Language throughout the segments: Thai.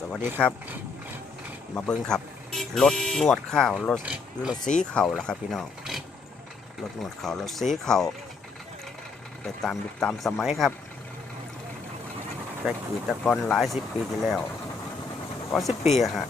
สวัสดีครับ มาเบิ้งครับรถนวดข้าวรถรถสีเข่าล่ะครับพี่น้องรถนวดเข่ารถสีเข่าไปตามยุคตามสมัยครับแต่กี่ตะกอนหลายสิบปีที่แล้วก็สิบปีอะฮะ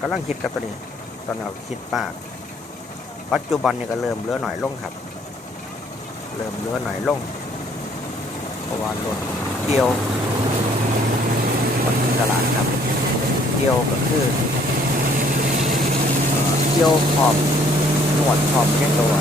กำลังคิดกับตัวนี้ ตอนนี้คิดมาก ปัจจุบันเนี่ยก็เริ่มเลือหน่อยลงครับ เริ่มเลือหน่อยลงเพราะว่ารถเกี่ยว คนตลาดครับเกี่ยวก็คือเกี่ยวขอบหนวดขอบแค่ตัว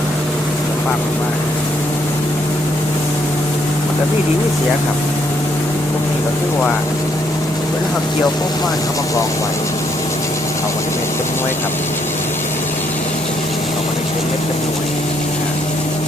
ลำบากมากมันก็มีดีมีเสียครับพวกนี้ก็คือว่าเวลาเขาเกี่ยวพวกบ้านเขามากองไว้เขาก็จะเป็นเป็นหน่วยครับเขาก็จะเป็นเม็ดเป็นหน่วยนะ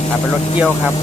ถ้าเป็นรถเกี่ยวครับ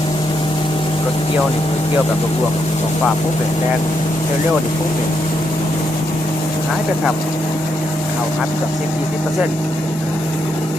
รถเกี่ยวนี่คือเกี่ยวแบบรวมๆของฟ้าปุ๊บเป็นแดงเร็วๆนี่ปุ๊บเป็น หายไปครับเขาหายไปกับสิบยี่สิบเปอร์เซ็นต์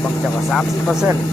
บางเจังหวัดสามสิบเปอร์เซ็นต์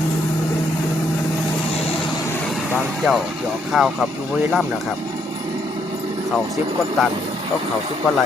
บางเจ้าหยอกข้าวครับอยู่บรีรัมนะครับ เขาสิบก็ตันก็เขาสิบก็ไร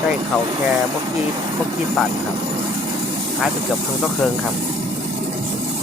ได้เขาแค่เมื่อกี้เมื่อกี้ตันครับหายไปเกือบครึ่งต่อครึ่งครับ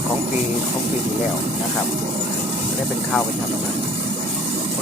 ของปีของปีที่แล้วนะครับได้เป็นข้าวไปทำแล้วนะ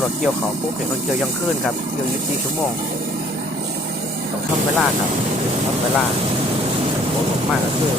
รถเกี่ยวเขาปุ๊บเห็นรถเกี่ยวยังขึ้นครับเกี่ยวยี่สิบชั่วโมง ต้องทำเวลาครับทำเวลาโหดมากก็คือ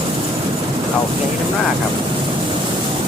เราเกียร์น้ำหน้าครับ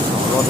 เอารถ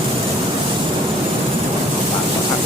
เอาปากมาพัก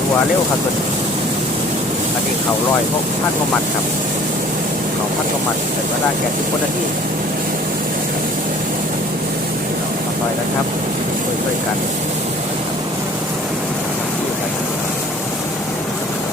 ตัวเร็วครับตัวนี้อันนี้เขาลอยพวกพันกว่ามัดครับ เขาพันกว่ามัดเป็นเวลาแค่สิบคนนาทีเรามาลอยนะครับช่วยๆกันนะครับช่วยกัน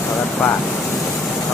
เ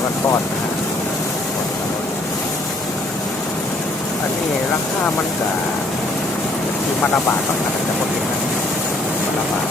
อากันปอนนะฮะอันนี้ราคามันก็ที่มันระบาดต้องการจะคนเห็นนะมันระบาด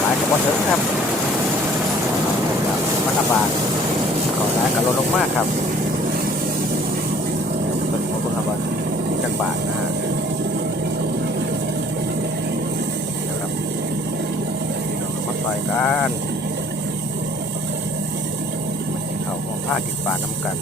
หลายจะพอถึงครับมันระบาดขอร้ายกับลดลงมากครับเป็นของคุณครับว่จังบาทนะฮะนะครับเรามาต่อยกัน เขาของ ผ้ากินปลาน้ำกัน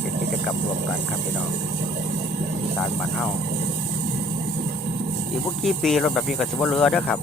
เป็นกิจกรรมรวมกันครับพี่น้องสานบ้านเฮาอีกพวกกี่ปีรถแบบนี้ก็จะว่าเรือเด้อครับ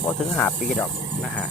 พอถึงหาปีดอกนะฮะ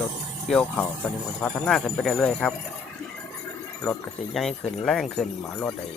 รถเกี่ยวเขาตอนนี้มันพัฒนาขึ้นไปเรื่อยๆครับรถก็จะใหญ่ขึ้นแรงขึ้นหมารถไอ้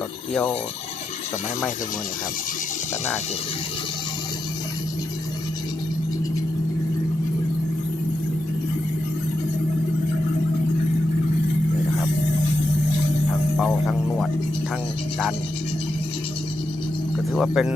รถเกี่ยวสมัยใหม่สมุนนี่ครับพัฒนาขึ้นนะครับทั้งเป่าทั้งนว ดทั้งดัน ก็ถือว่าเป็น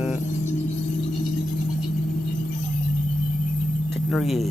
เทคโนโลยี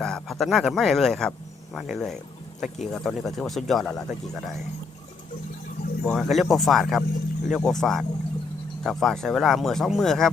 กับพัฒนากันมาเรื่อยๆครับมาเรื่อยๆตะกี้กับตอนนี้ก็ถือว่าสุดยอดแล้วล่ะตะกี้ก็ได้บอกให้เขาเรียกว่าฝาดครับ เรียกว่าฝาดแต่ฝาดใช้เวลาเมื่อสองเมื่อครับ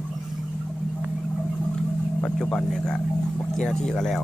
ปัจจุบันเนี่ยก็บอกกี่นาทีก็แล้ว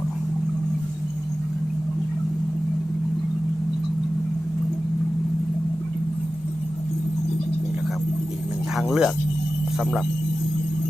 นี่นะครับอีกหนึ่งทาง เลือกสำหรับ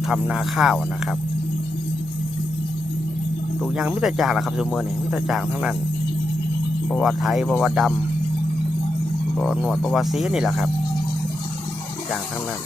ทำนาข้าวนะครับตูกยางมิตรจางนะครับสมือนี่มิตรจางทั้งนั้นบวาไทยบวาดำบวาหนวดบวาซีนี่แหละครับ จางทั้งนั้น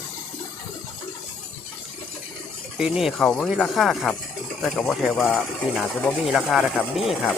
ปีนี้เขาไม่มีราคาครับ แต่ก็บ่ใช่ว่าปีหน้าจะบ่มีราคานะครับมีครับ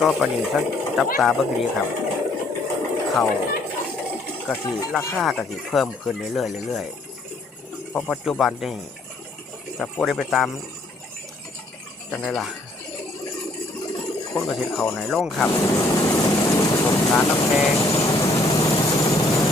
ก็ปนนี้ท่านจับตาเบิ่งดีครับ เขา กสิราคากสิเพิ่มขึ้นเรื่อยๆเรื่อยๆเพราะปัจจุบันนี่จะพูดได้ไปตามจังไดล่ะ คนกสิเขาไหนล่องครับสงสารน้ำแดง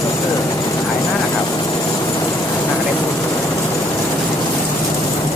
ก็คือขายหน้าครับหน้าได้ทุน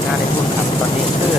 หน้าได้ทุนครับตอนนี้คือ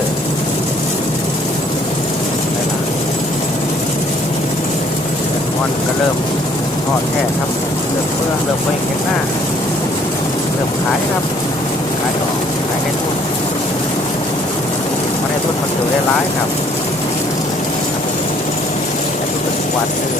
ได้ละแต่มอนก็เริ่มทอดแท้ครับ เริ่มเมื่อเริ่มไม่เห็นหน้าเริ่มขายครับ ขายออกขายในทุนมาในทุนมันถือได้ร้ายครับในทุนเป็นวันคือ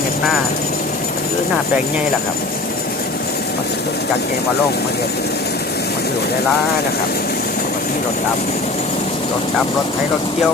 เห็นหน้าคือหน้าแปลงใหญ่แหละครับมันจากเกมาลงมาเห็นมันถือได้ร้ายนะครับปกติรถดำรถดำรถไถรถเกี่ยว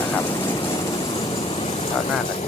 นะครับเท่าวนากัน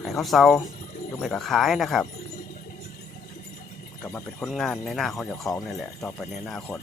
ให้เขาเซาหรือ ไม่ก็ขายนะครับก็มาเป็นคนงานในหน้าของเจ้าของนี่แหละ ต่อไปในหน้าคน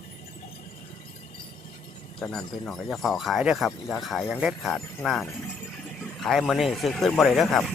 ฉะนั้นพี่น้องก็จะเฝ้าขายด้วยครับอย่าขายยังเด็ดขาดหน้าขายมือนี่ซื้อขึ้นบ่ได้ด้อครับ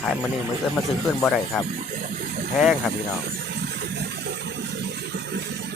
ขายมือนี่มือเอิ้นมาซื้อขึ้นบ่ได้ครับแพงครับพี่น้อง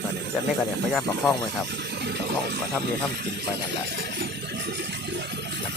ตอนนี้จะไม่กระเดียพยายามประคองไว้ครับประคองก็ทำเยอะทำกินไปนั่นแหละ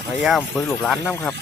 พยายามฝึกลูกหลานน้ำครับ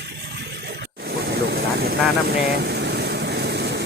หน้าน้ำแน่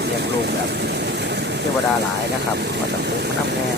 เลี้ยงลูกแบบเทวดาหลายนะครับมาต้องฝึกมันน้ำแน่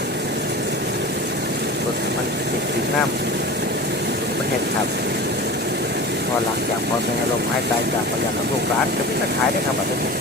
ฝึกให้มันติดติดน้ำฝึกมันเห็นครับ พอหลังจากพอแม่ลมหายใจจากประหยัดลูกหลานก็มีแต่ขายได้ครับแบบนี้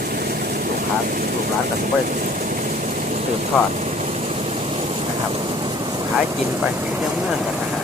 ลูกค้าลูกหลานก็จะไปสืบทอดนะครับขายกินไปเรื่องเมื่องกันนะฮะ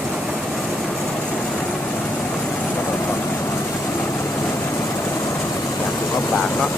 อยากอยู่ลำบากเนาะ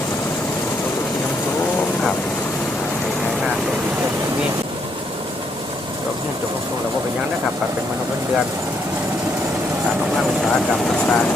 ต้องอยู่ที่น้ำสูงครับในงานเป็นเรื่องนี้จบเนี่จบลงสูงแล้วว่าเป็นยังนะครับก็เป็นมนุษย์เงินเดือนการทำงานอุตสาหกรรมต่างๆ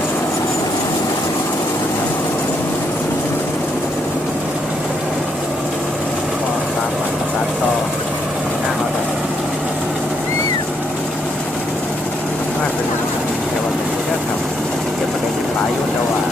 ก็ตามมาประสานต่อหน้าเราได้มากเป็นแต่ว่าเป็นเรื่องทำจะประเด็นหลายอยู่แต่ว่า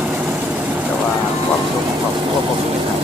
แต่ว่าความสุขของครอบครัวผมนี่ครับ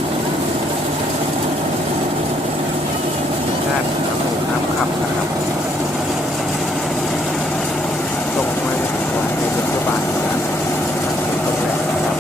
งานน้ำหมูน้ำคำนะครับตรงมาของในปัจจุบันนะครับตรงแรกนะครับ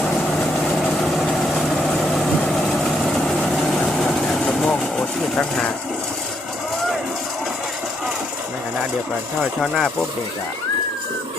จะ ม่วงโอชีตั้งหากในขณะเดียวกันช่อช่อหน้าปุ๊บเด็กอะ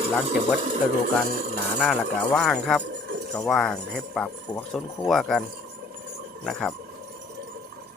หลังจากเบิดฤดูกาลหนาหน้าและก็ว่างครับ ก็ว่างให้ปรับปลูกส้นขั้วกันนะครับ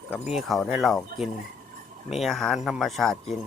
ก็มีเขาในเหล่ากิน มีอาหารธรรมชาติกิน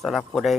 สำหรับผู้ใด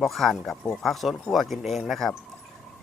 บ่ขานกับปลูกผักสวนครัวกินเองนะครับ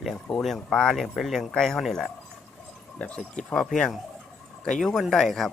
เลี้ยงปูเลี้ยงปลาเลี้ยงเป็นเลี้ยงไก่เท่านี่แหละ แบบเศรษฐกิจพอเพียงก็อยู่กันได้ครับ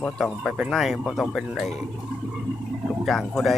บ่ต้องไปเป็นนายบ่ต้องเป็นไอ้ลูกจ้างผู้ใด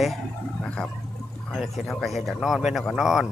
นะครับเขาจะเขียนทำกระเห็ดจากนอนเว้นเขาก็นอน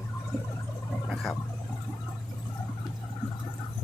นะครับ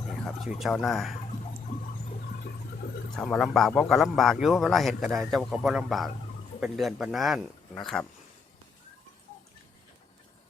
นี่ครับชีวิตชาวนาถามาลำบากบ้องก็ลำบากอยู่เวลาเห็ดก็ได้เจ้าก็บ่ลำบากเป็นเดือนปนนานนะครับ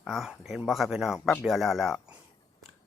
เอาเห็นบ่ครับพี่น้องแป๊บเดียวแล้วแล้ว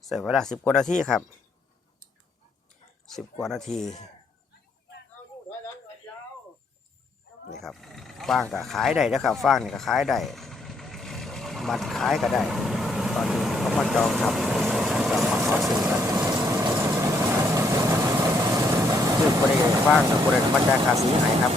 ใส่เวลาสิบกว่านาทีครับสิบกว่านาที นี่ครับฟางก็ขายได้นะครับฟางนี่ก็ขายได้มัดขายก็ได้ ตอนนี้เขามาจองครับจองมาขอซื้อกันคือบริเวณฟางกับบริเวณมาจ่ายค่าสีให้ครับ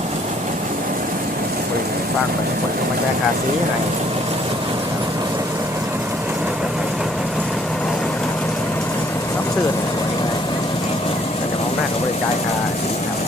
บริเวณฟางไปบริเวณมาจ่ายค่าสีให้ซับซื้อเนี่ยว่าง่ายๆแต่จะมองหน้ากับบริจ่ายค่าสีครับ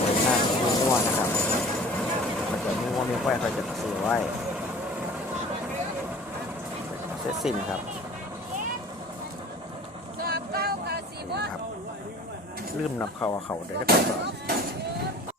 บริหารมั่วๆนะครับ มันจะมั่ วไม่เขาจะซื้อไว้เสร็จสิ้นครับสอบเก้ากับสี่ครับลืมนับเขาว่าเขาได้ได้ไปก่อน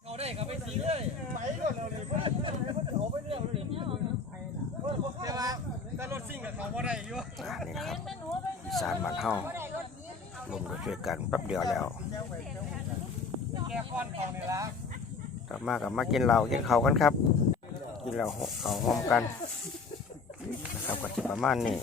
เขาได้เขาไปสีเลยไปก่อนเราเลยเพื่อนเขาไปเรื่องเลยแต่ว่าแต่รถซิ่งกับเขาบ่ได้อยู่อ่านี่ครับอีสานบ้านเฮาลมกันช่วยกันแป๊บเดียวแล้วแก้ก้อนเขานี่ละกลับมากับมากินเหล้ากินเขากันครับ กินเหล้าเขาหอมกันนะครับก็จะประมาณนี้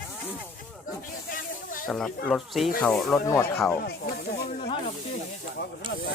สำหรับรถซีเขารถนวดเขา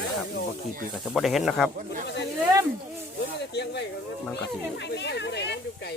นะครับอีกบ่กี่ปีก็จะบ่ได้เห็นนะครับมันก็สิ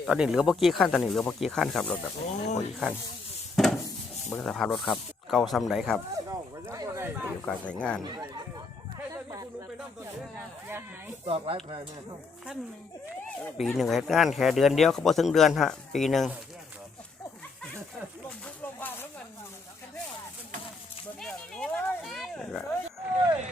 ตอนนี้เหลือบ่กี่ขั้นตอนนี้เหลือบ่กี่ขั้นครับรถแบบบ่กี่ขั้นเบิ่งสภาพรถครับ เก่าซ้ำไหนครับอยู่การใช้งาน ตอกไร้ภายในปีหนึ่งเหตุงานแค่เดือนเดียวก็พอถึงเดือนฮะ ปีหนึ่ง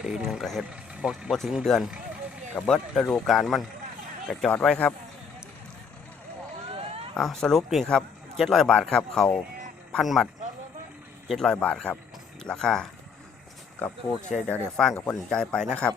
ปีหนึ่งก็เห็ดบ่บ่ถึงเดือนกับเบิดฤดูกาลมันก็จอดไว้ครับเอาสรุปนี่ครับเจ็ดร้อยบาทครับเขาพันหมัดเจ็ดร้อยบาทครับ ราคากับผู้เชียเดี๋ยวเดี๋ยวฟังกับคนใจไปนะครับ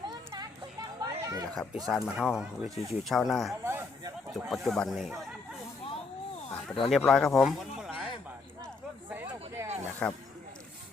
นี่แหละครับอีสานมานเฮาวิถีชีวิตชาวนาจุกปัจจุบันนี้อะเป็นเรียบร้อยครับผมคนมาหลายนะครับ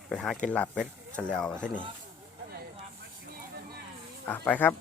ไปหากินลาบเป็ดเสร็จแล้วที่นี่อะไปครับ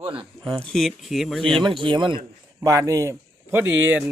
พูดน่ะขีดขีดมันขี่มันขี่มัน บาดนี่พอดีเห็น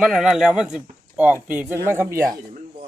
มันอันนั้นแล้วมันสิออกปีกเป็นมันขบเบีย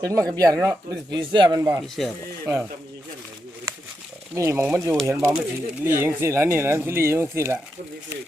เป็นมันขบเบียเนาะเป็นผีเสื้อมันบ่พี่เสือเออ นี่มองมันอยู่เห็นบ่ มันสิลีจังซี่ล่ะนี่ล่ะมันสิลีจังซี่ล่ะ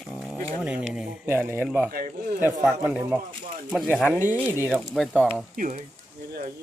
อ๋อนี่นี่นี่เนี่ยนี่เห็นบ่แต่ฝักมันเห็นบ่ มันสิหันดีดีดอกใบตอง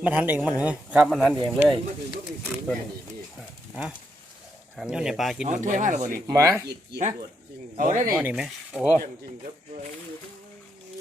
มันทันเองมันเหรอครับ มันหันเองเลยตัวนี้อะหันย้อนในปลากินเอาถ้วยมาแล้วบ่นี่หมาฮะเอาได้นี่อ๋อนี่ไหมโอ้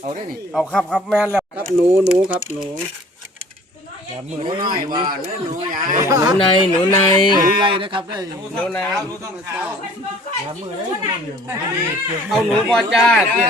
เอาได้นี่เอาครับครับแม่นแล้วครับหนูหนูครับหนู หนูน้อยบ่เนื้อหนูใหญ่หนูในหนูในหนูไรนะครับได้หนูในเอาหนูบ่จ้าเตี้ย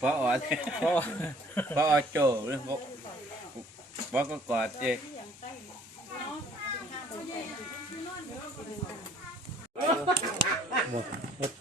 พออดพอพออโจเรื่องพอก็กอดเจ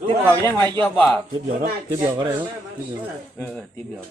ที่เขายังไงเยอะบ่ทิปเดียวครับทิปเดียวก็ได้ครับเออติบเดียว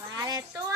มาเลยตัว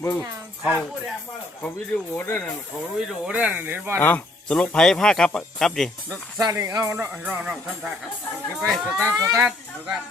เบิ่งเขาเขาวิดีโอด้วยนั่นเขาวิดีโอด้วยนั่นเห็นบ่เอา สรุปไผ่ผ้าครับครับดิรถซาเล้งเอาเนาะน้องน้องทำท่าครับขึ้นไปสตาร์ทสตาร์ทสตาร์ท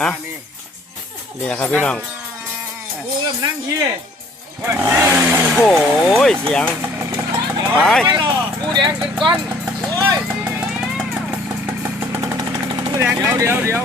อะอันนี้นี่แหละครับพี่น้องกูเริ่มนั่งขี้โอ้ยเสียง ไป กูแดงขึ้นก้อนโอ้ยกูแดงเดี๋ยวเดี๋ยวเดี๋ยว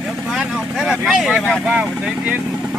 เดี๋ยวฟานออกได้ละไม่แบบว่าใจเย็นไป